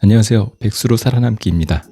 안녕하세요. 백수로 살아남기입니다.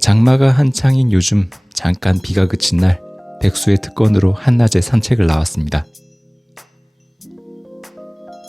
장마가 한창인 요즘 잠깐 비가 그친 날 백수의 특권으로 한낮에 산책을 나왔습니다.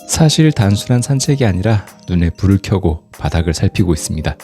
사실 단순한 산책이 아니라 눈에 불을 켜고 바닥을 살피고 있습니다.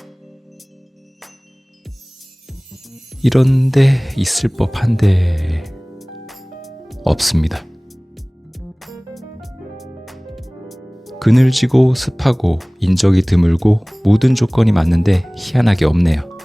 이런데 있을 법한데 없습니다. 그늘지고 습하고 인적이 드물고 모든 조건이 맞는데 희한하게 없네요.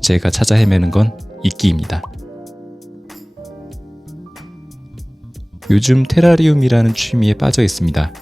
제가 찾아 헤매는 건 이끼입니다. 요즘 테라리움이라는 취미에 빠져 있습니다.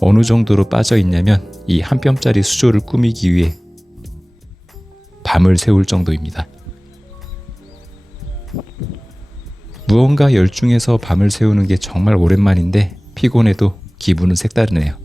어느 정도로 빠져 있냐면 이 한 뼘짜리 수조를 꾸미기 위해 밤을 새울 정도입니다. 무언가 열중해서 밤을 새우는 게 정말 오랜만인데 피곤해도 기분은 색다르네요.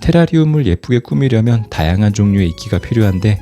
테라리움을 예쁘게 꾸미려면 다양한 종류의 이끼가 필요한데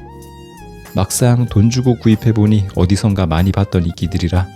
막상 돈 주고 구입해보니 어디선가 많이 봤던 이끼들이라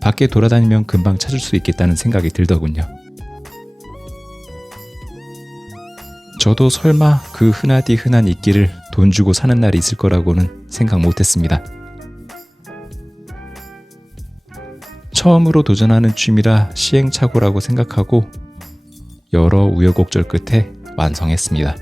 밖에 돌아다니면 금방 찾을 수 있겠다는 생각이 들더군요. 저도 설마 그 흔하디 흔한 이끼를 돈 주고 사는 날이 있을 거라고는 생각 못했습니다. 처음으로 도전하는 취미라 시행착오라고 생각하고 여러 우여곡절 끝에 완성했습니다.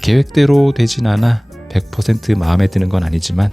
계획대로 되진 않아 100% 마음에 드는 건 아니지만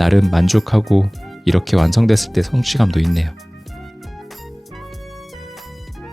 나름 만족하고 이렇게 완성됐을 때 성취감도 있네요.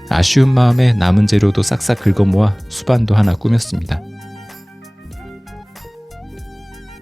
아쉬운 마음에 남은 재료도 싹싹 긁어 모아 수반도 하나 꾸몄습니다.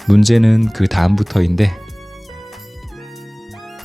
문제는 그 다음부터인데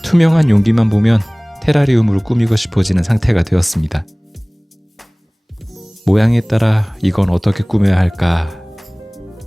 투명한 용기만 보면 테라리움으로 꾸미고 싶어지는 상태가 되었습니다. 모양에 따라 이건 어떻게 꾸며야 할까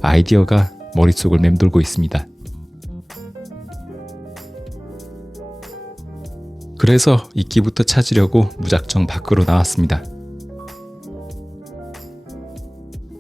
아이디어가 머릿속을 맴돌고 있습니다. 그래서 이끼부터 찾으려고 무작정 밖으로 나왔습니다.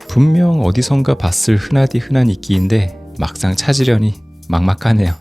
분명 어디선가 봤을 흔하디 흔한 이끼인데 막상 찾으려니 막막하네요.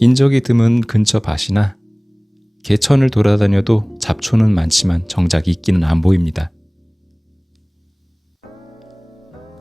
인적이 드문 근처 밭이나 개천을 돌아다녀도 잡초는 많지만 정작 이끼는 안 보입니다.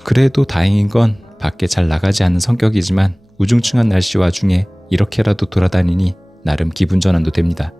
그래도 다행인 건 밖에 잘 나가지 않는 성격이지만 우중충한 날씨 와중에 이렇게라도 돌아다니니 나름 기분 전환도 됩니다.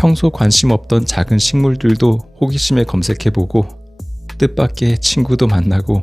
평소 관심 없던 작은 식물들도 호기심에 검색해보고 뜻밖의 친구도 만나고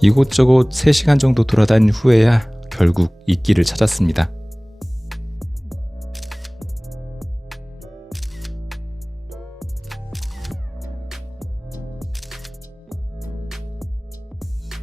이곳저곳 3시간 정도 돌아다닌 후에야 결국 이끼를 찾았습니다.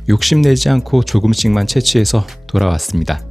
욕심내지 않고 조금씩만 채취해서 돌아왔습니다.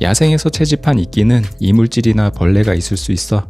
야생에서 채집한 이끼는 이물질이나 벌레가 있을 수 있어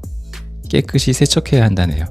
깨끗이 세척해야 한다네요.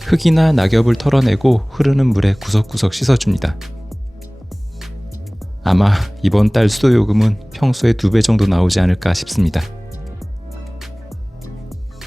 흙이나 낙엽을 털어내고 흐르는 물에 구석구석 씻어줍니다. 아마 이번 달 수도 요금은 평소의 두배 정도 나오지 않을까 싶습니다.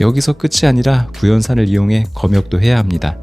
여기서 끝이 아니라 구연산을 이용해 검역도 해야 합니다.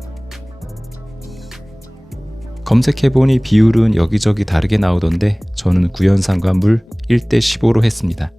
검색해보니 비율은 여기저기 다르게 나오던데 저는 구연산과 물 1대 15로 했습니다.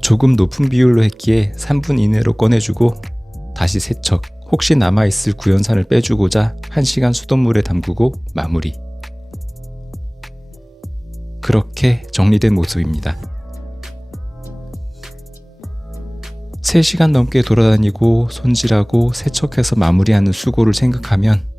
조금 높은 비율로 했기에 3분 이내로 꺼내주고 다시 세척, 혹시 남아있을 구연산을 빼주고자 1시간 수돗물에 담그고 마무리. 그렇게 정리된 모습입니다. 3시간 넘게 돌아다니고 손질하고 세척해서 마무리하는 수고를 생각하면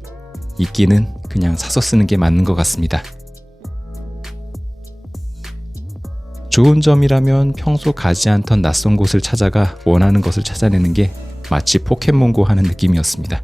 이끼는 그냥 사서 쓰는 게 맞는 것 같습니다. 좋은 점이라면 평소 가지 않던 낯선 곳을 찾아가 원하는 것을 찾아내는 게 마치 포켓몬고 하는 느낌이었습니다.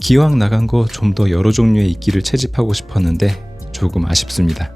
기왕 나간 거 좀 더 여러 종류의 이끼를 채집하고 싶었는데 조금 아쉽습니다.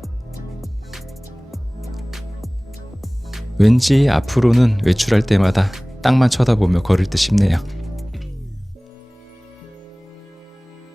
왠지 앞으로는 외출할 때마다 땅만 쳐다보며 걸을 듯 싶네요.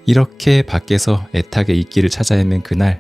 이렇게 밖에서 애타게 이끼를 찾아 헤맨 그날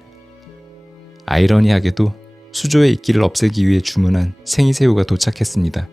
아이러니하게도 수조의 이끼를 없애기 위해 주문한 생이새우가 도착했습니다.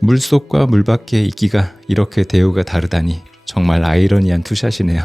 물속과 물 밖의 이끼가 이렇게 대우가 다르다니 정말 아이러니한 투샷이네요.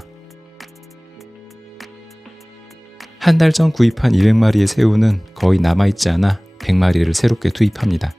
한 달 전 구입한 200마리의 새우는 거의 남아있지 않아 100마리를 새롭게 투입합니다.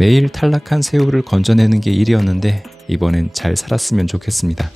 매일 탈락한 새우를 건져내는 게 일이었는데 이번엔 잘 살았으면 좋겠습니다.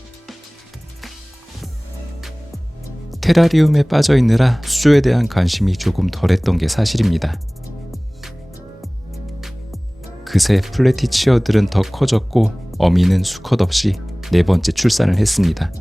테라리움에 빠져 있느라 수조에 대한 관심이 조금 덜했던 게 사실입니다. 그새 플래티치어들은 더 커졌고 어미는 수컷 없이 네 번째 출산을 했습니다.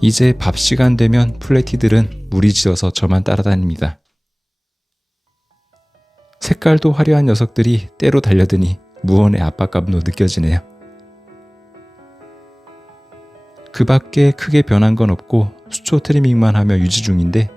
이제 밥 시간 되면 플래티들은 무리지어서 저만 따라다닙니다. 색깔도 화려한 녀석들이 때로 달려드니 무언의 압박감도 느껴지네요. 그 밖에 크게 변한 건 없고 수초 트리밍만 하며 유지 중인데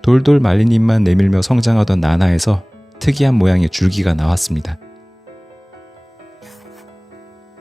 돌돌 말린 입만 내밀며 성장하던 나나에서 특이한 모양의 줄기가 나왔습니다.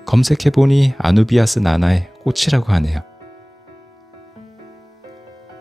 검색해보니 아누비아스 나나의 꽃이라고 하네요.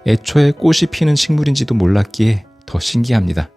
애초에 꽃이 피는 식물인지도 몰랐기에 더 신기합니다.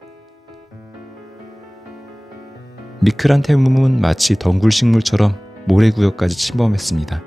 미크란테움은 마치 덩굴 식물처럼 모래구역까지 침범했습니다.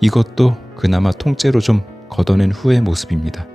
이것도 그나마 통째로 좀 걷어낸 후의 모습입니다.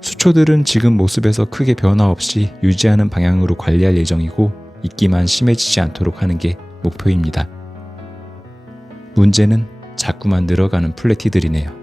수초들은 지금 모습에서 크게 변화 없이 유지하는 방향으로 관리할 예정이고 입기만 심해지지 않도록 하는 게 목표입니다. 문제는 자꾸만 늘어가는 플래티들이네요.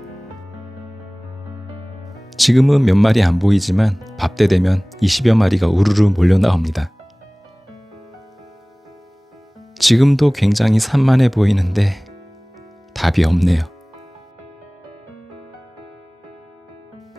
지금은 몇 마리 안 보이지만 밥때 되면 20여 마리가 우르르 몰려 나옵니다. 지금도 굉장히 산만해 보이는데 답이 없네요.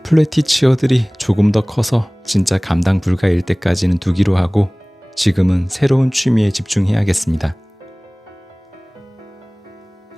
플래티치어들이 조금 더 커서 진짜 감당 불가일 때까지는 두기로 하고 지금은 새로운 취미에 집중해야겠습니다.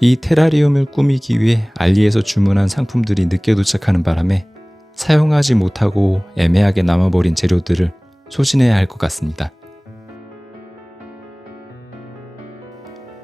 이 테라리움을 꾸미기 위해 알리에서 주문한 상품들이 늦게 도착하는 바람에 사용하지 못하고 애매하게 남아버린 재료들을 소진해야 할 것 같습니다.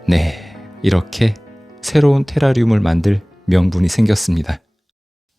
네, 이렇게 새로운 테라리움을 만들 명분이 생겼습니다.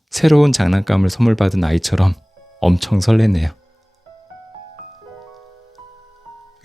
새로운 장난감을 선물 받은 아이처럼 엄청 설레네요.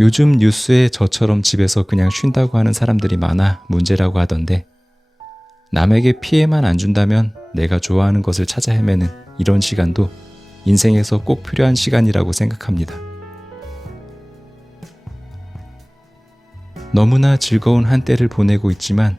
요즘 뉴스에 저처럼 집에서 그냥 쉰다고 하는 사람들이 많아 문제라고 하던데 남에게 피해만 안 준다면 내가 좋아하는 것을 찾아 헤매는 이런 시간도 인생에서 꼭 필요한 시간이라고 생각합니다. 너무나 즐거운 한때를 보내고 있지만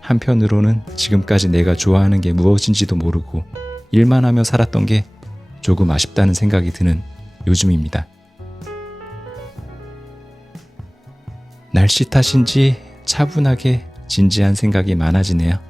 한편으로는 지금까지 내가 좋아하는 게 무엇인지도 모르고 일만 하며 살았던 게 조금 아쉽다는 생각이 드는 요즘입니다. 날씨 탓인지 차분하게 진지한 생각이 많아지네요.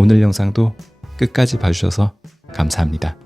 오늘 영상도 끝까지 봐주셔서 감사합니다.